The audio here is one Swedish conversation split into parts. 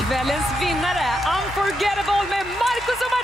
Kvällens vinnare, Unforgettable med Marcus och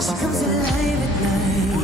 She comes alive at night.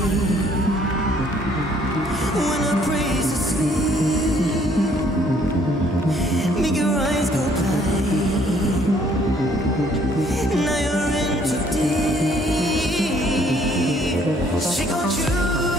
Bye.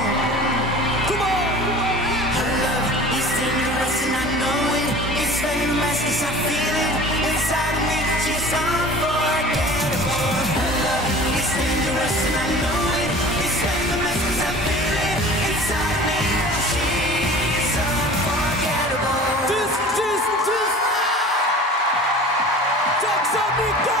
Tack så mycket!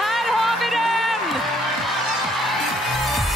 Här har vi den!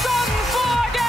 Sångfågeln!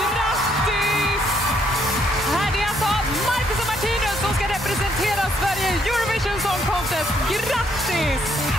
Grattis! Här är alltså Marcus och Martinus som ska representera Sverige i Eurovision Song Contest. Grattis!